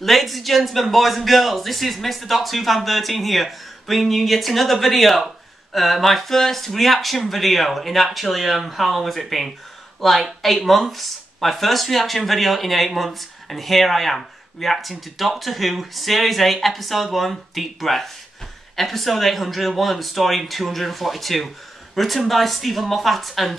Ladies and gentlemen, boys and girls, this is Mr. Doctor Fan 13 here, bringing you yet another video. Uh, my first reaction video in actually, um, how long has it been? Like, eight months? My first reaction video in eight months, and here I am, reacting to Doctor Who, Series 8, Episode 1, Deep Breath. Episode 801 and the story 242. Written by Steven Moffat and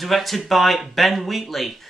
directed by Ben Wheatley.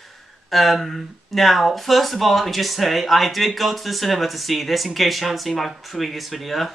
Um, now, first of all, let me just say, I did go to the cinema to see this, in case you haven't seen my previous video.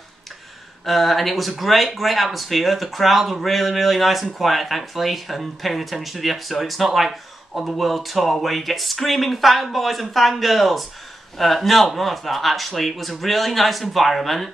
Uh, and it was a great, great atmosphere. The crowd were really, really nice and quiet, thankfully, and paying attention to the episode. It's not like on the world tour where you get screaming fanboys and fangirls. Uh, no, none of that. Actually, it was a really nice environment,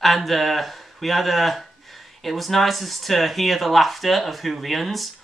and uh, we had a. It was nice to hear the laughter of Whovians.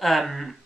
Um,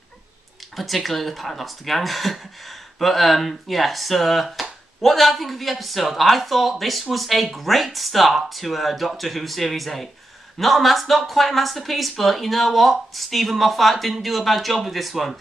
particularly the Paternoster gang. but um, yeah, so what did I think of the episode? I thought this was a great start to uh, Doctor Who Series 8. Not a mas not quite a masterpiece, but you know what? Steven Moffat didn't do a bad job with this one.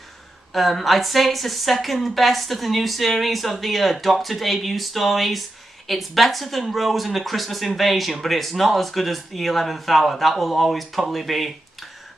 Um, I'd say it's the second best of the new series of the uh, Doctor debut stories. It's better than Rose and the Christmas Invasion, but it's not as good as the 11th Hour. That will always probably be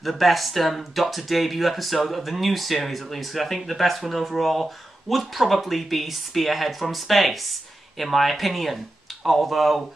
the best um, Doctor debut episode of the new series, at least. I think the best one overall would probably be Spearhead from Space, in my opinion. Although,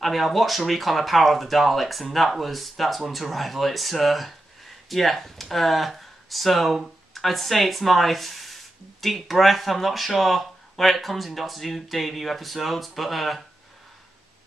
I mean, I watched the Recon the Power of the Daleks, and that was that's one to rival it. So, yeah. Uh, so I'd say it's my deep breath. I'm not sure where it comes in Doctor Who debut episodes, but uh,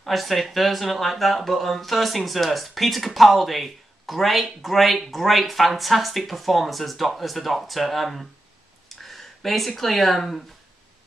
I'd say third, something like that. But um, first things first, Peter Capaldi Great, great, great, fantastic performance as, doc as the Doctor. Um, basically, um,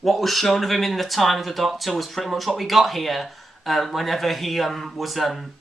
what was shown of him in the time of the Doctor was pretty much what we got here. Um, whenever he um, was, um,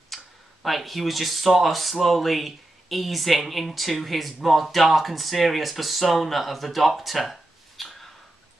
like, he was just sort of slowly easing into his more dark and serious persona of the Doctor.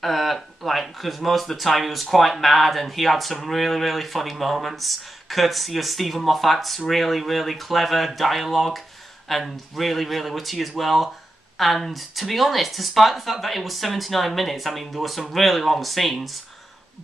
Uh, like, because most of the time he was quite mad and he had some really, really funny moments courtesy of Steven Moffat's really, really clever dialogue and really, really witty as well. And to be honest, despite the fact that it was 79 minutes, I mean, there were some really long scenes,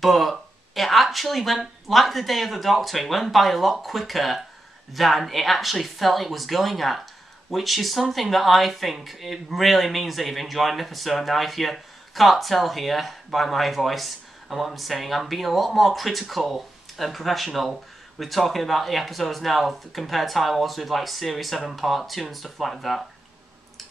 but it actually went, like the Day of the Doctor, it went by a lot quicker than it actually felt it was going at. Which is something that I think it really means that you've enjoyed an episode. Now, if you can't tell here by my voice and what I'm saying, I'm being a lot more critical and professional we're talking about the episodes now compared Time Wars with like Series 7 Part 2 and stuff like that.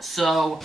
So,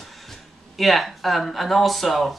yeah, um, and also,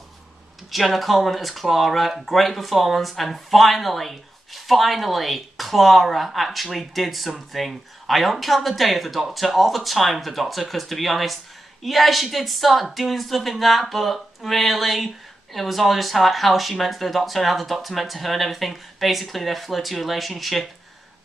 Jenna Coleman as Clara, great performance, and finally, finally, Clara actually did something. I don't count the day of the Doctor or the time of the Doctor, because to be honest, yeah, she did start doing stuff in that, but really, it was all just how, how she meant to the Doctor and how the Doctor meant to her and everything. Basically, their flirty relationship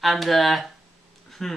and, uh, hmm.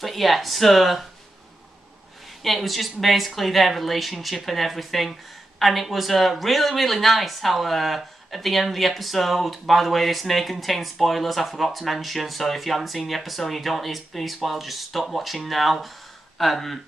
But yeah, so, yeah, it was just basically their relationship and everything. And it was uh, really, really nice how, uh, at the end of the episode, by the way, this may contain spoilers, I forgot to mention, so if you haven't seen the episode and you don't need to be spoiled, just stop watching now. Um,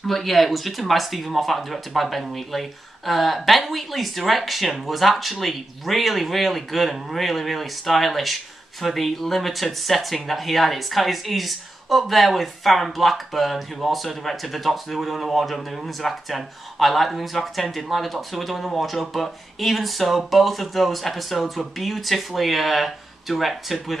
but yeah, it was written by Steven Moffat and directed by Ben Wheatley. Uh, ben Wheatley's direction was actually really, really good and really, really stylish for the limited setting that he had. It's he's up there with Farren Blackburn, who also directed The Doctor Who in the Wardrobe and The Rings of Akhaten. I like The Rings of Akhaten, didn't like The Doctor Who in the Wardrobe, but even so, both of those episodes were beautifully uh, directed with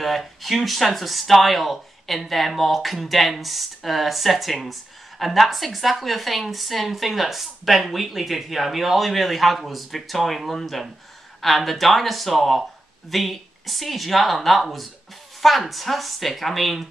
a huge sense of style in their more condensed uh, settings. And that's exactly the thing, same thing that Ben Wheatley did here. I mean, all he really had was Victorian London. And the dinosaur, the CGI on that was fantastic. I mean,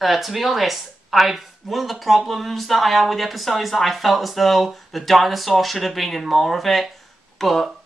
uh, to be honest, I've one of the problems that I had with the episode is that I felt as though the dinosaur should have been in more of it, but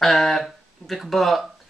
uh, but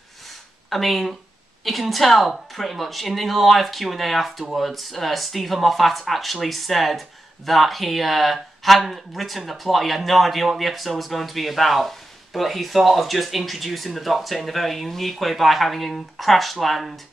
I mean, you can tell pretty much in, in the live Q and A afterwards. Uh, Steven Moffat actually said that he uh, hadn't written the plot. He had no idea what the episode was going to be about but he thought of just introducing the Doctor in a very unique way by having him crash land,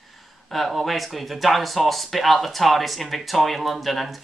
uh, or basically the dinosaur spit out the TARDIS in Victorian London, and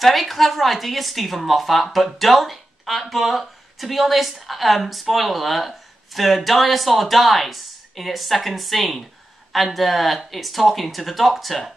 very clever idea, Steven Moffat, but don't, uh, but to be honest, um, spoiler alert, the dinosaur dies in its second scene, and uh, it's talking to the Doctor.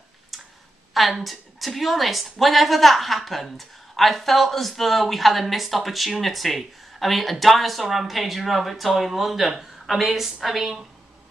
And to be honest, whenever that happened, I felt as though we had a missed opportunity. I mean, a dinosaur rampaging around Victorian London. I mean, it's. I mean,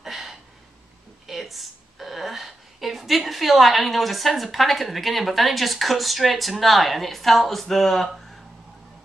it's. Uh, it didn't feel like. I mean, there was a sense of panic at the beginning, but then it just cut straight to night, and it felt as though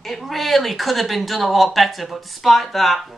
it really could have been done a lot better. But despite that,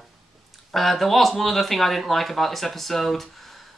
uh, there was one other thing I didn't like about this episode: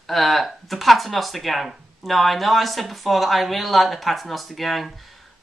uh, the Paternoster Gang. Now, I know I said before that I really like the Paternoster Gang,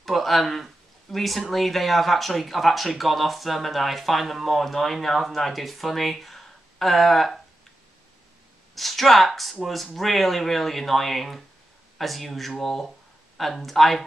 but um, recently they have actually I've actually gone off them and I find them more annoying now than I did funny. Uh, Strax was really really annoying as usual, and I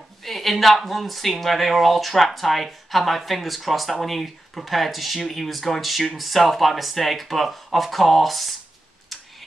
in that one scene where they were all trapped, I had my fingers crossed that when he prepared to shoot, he was going to shoot himself by mistake. But of course,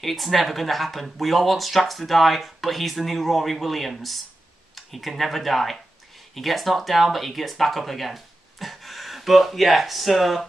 it's never going to happen. We all want Strax to die, but he's the new Rory Williams. He can never die. He gets knocked down, but he gets back up again. but yeah, so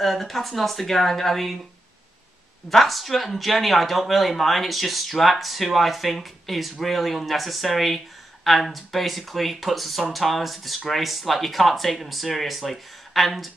uh, the Paternoster gang. I mean, Vastra and Jenny, I don't really mind. It's just Strax who I think is really unnecessary and basically puts the Sontarans to disgrace. Like you can't take them seriously, and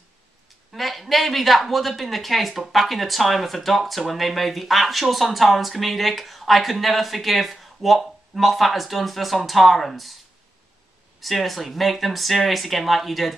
maybe that would have been the case. But back in the time of the Doctor, when they made the actual Sontarans comedic, I could never forgive what Moffat has done to the Sontarans. Seriously, make them serious again like you did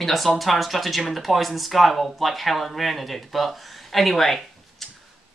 in a Sontaran stratagem in the Poison Sky, well, like Helen Raynor did. But anyway,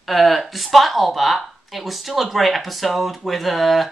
uh, despite all that, it was still a great episode with uh,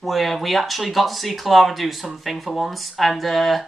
where we actually got to see Clara do something for once, and uh,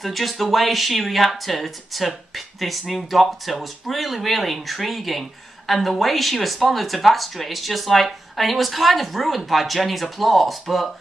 the just the way she reacted to this new Doctor was really, really intriguing. And the way she responded to Vastra is just like, and it was kind of ruined by Jenny's applause, but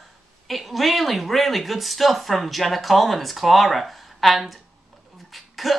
it really, really good stuff from Jenna Coleman as Clara, and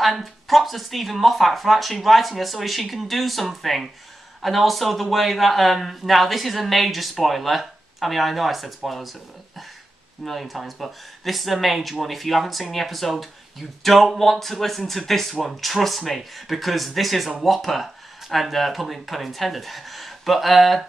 and props to Steven Moffat for actually writing her so she can do something, and also the way that um now this is a major spoiler. I mean, I know I said spoilers a million times, but this is a major one. If you haven't seen the episode, you don't want to listen to this one. Trust me, because this is a whopper, and uh, pun, pun intended. But uh,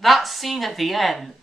that scene at the end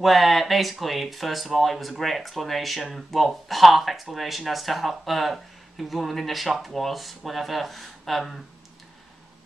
where basically, first of all, it was a great explanation, well, half explanation as to how uh, who the woman in the shop was. Whenever, um,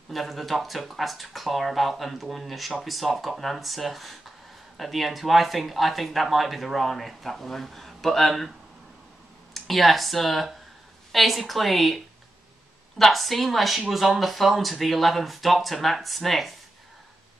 whenever the doctor asked Clara about um, the woman in the shop, we sort of got an answer at the end. Who I think I think that might be the Rani, that woman. But um, yes, uh, basically, that scene where she was on the phone to the eleventh Doctor, Matt Smith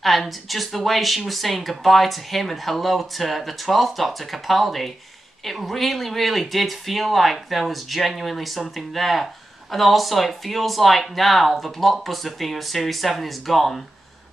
and just the way she was saying goodbye to him and hello to the 12th Doctor, Capaldi, it really, really did feel like there was genuinely something there. And also, it feels like now the blockbuster theme of Series 7 is gone,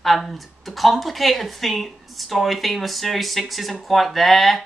and the complicated theme, story theme of Series 6 isn't quite there,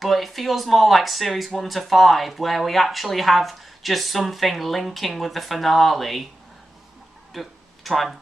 but it feels more like Series 1 to 5, where we actually have just something linking with the finale. Try and...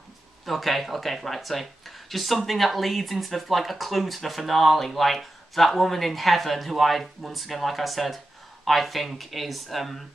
Okay, okay, right, so just something that leads into the like a clue to the finale, like that woman in heaven, who I once again, like I said, I think is um,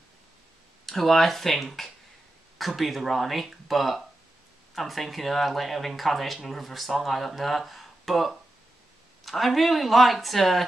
who I think could be the Rani, but I'm thinking of a later incarnation of River Song. I don't know, but I really liked. Uh,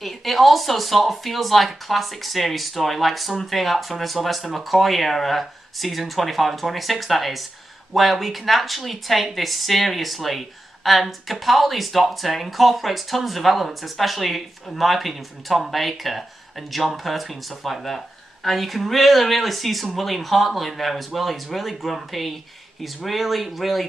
it, it also sort of feels like a classic series story, like something up from the Sylvester McCoy era, season 25 and 26, that is where we can actually take this seriously. And Capaldi's Doctor incorporates tons of elements, especially, in my opinion, from Tom Baker and Jon Pertwee and stuff like that. And you can really, really see some William Hartnell in there as well. He's really grumpy. He's really, really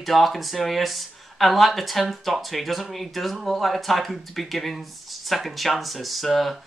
dark and serious. And like the Tenth Doctor, he doesn't really doesn't look like the type who'd be giving second chances. So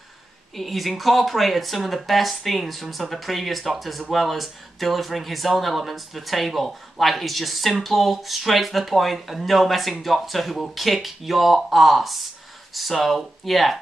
he's incorporated some of the best themes from some of the previous Doctors as well as delivering his own elements to the table. Like, he's just simple, straight to the point, a no messing Doctor who will kick your ass. So, yeah.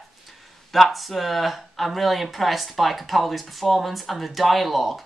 That's, uh, I'm really impressed by Capaldi's performance and the dialogue,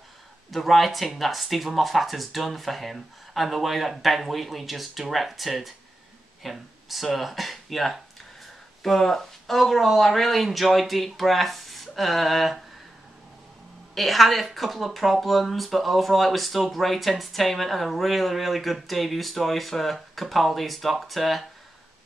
the writing that Steven Moffat has done for him, and the way that Ben Wheatley just directed him. So, yeah. But overall, I really enjoyed Deep Breath. Uh, it had a couple of problems, but overall it was still great entertainment and a really, really good debut story for Capaldi's Doctor.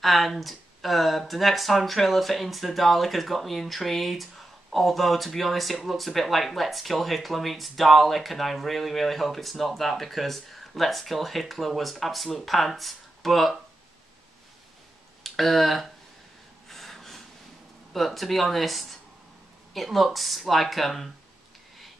And uh, the next time trailer for Into the Dalek has got me intrigued. Although, to be honest, it looks a bit like Let's Kill Hitler meets Dalek, and I really, really hope it's not that because Let's Kill Hitler was absolute pants. But, uh, but to be honest, it looks like um,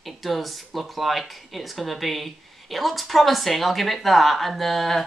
it does look like it's going to be. It looks promising. I'll give it that. And uh,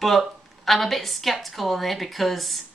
but I'm a bit skeptical on it because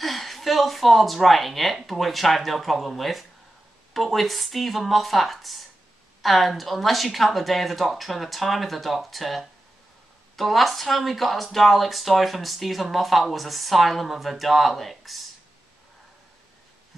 Phil Ford's writing it, which I have no problem with. But with Steven Moffat, and unless you count the Day of the Doctor and the Time of the Doctor, the last time we got a Dalek story from Steven Moffat was Asylum of the Daleks.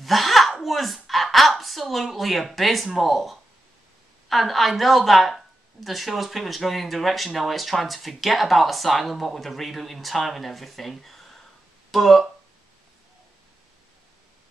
That was absolutely abysmal. And I know that the show is pretty much going in a direction now where it's trying to forget about Asylum, what with the reboot in time and everything. But,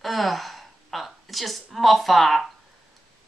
uh, just Moffat.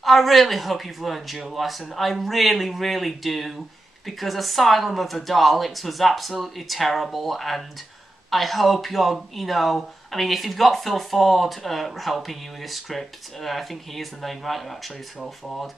I really hope you've learned your lesson. I really, really do. Because Asylum of the Daleks was absolutely terrible and I hope you're, you know, I mean, if you've got Phil Ford uh, helping you with this script, uh, I think he is the main writer actually, is Phil Ford.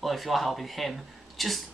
Well, if you're helping him, just,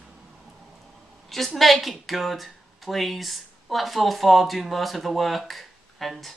just make it good, please. Let Phil Ford do most of the work, and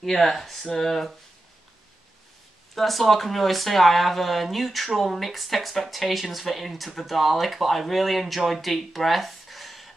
yeah, so that's all I can really say. I have a neutral, mixed expectations for Into the Dalek, but I really enjoyed Deep Breath.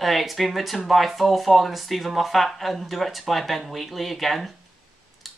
Uh, it's been written by Phil Ford and Steven Moffat and directed by Ben Wheatley again.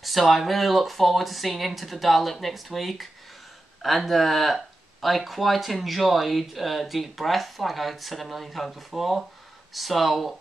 So I really look forward to seeing Into the Dalek next week. And uh, I quite enjoyed uh, Deep Breath, like I said a million times before. So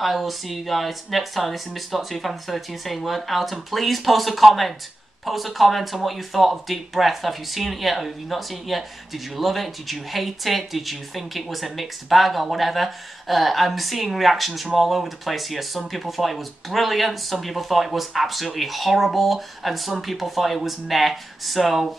I will see you guys next time. This is Mr. Doctor Who, 13, saying word out. And please post a comment. Post a comment on what you thought of Deep Breath. Have you seen it yet or have you not seen it yet? Did you love it? Did you hate it? Did you think it was a mixed bag or whatever? Uh, I'm seeing reactions from all over the place here. Some people thought it was brilliant, some people thought it was absolutely horrible, and some people thought it was meh. So,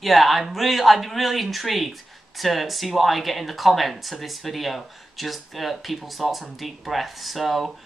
yeah, I'm really, I'd be really intrigued to see what I get in the comments of this video. Just uh, people's thoughts on Deep Breath. So,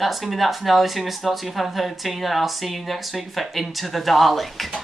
that's going to be that for now. This is. Doctor 2013, and I'll see you next week for Into the Dalek.